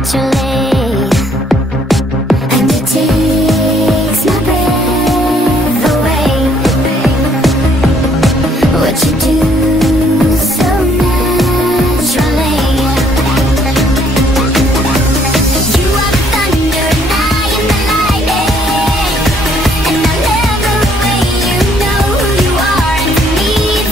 what you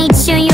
made sure you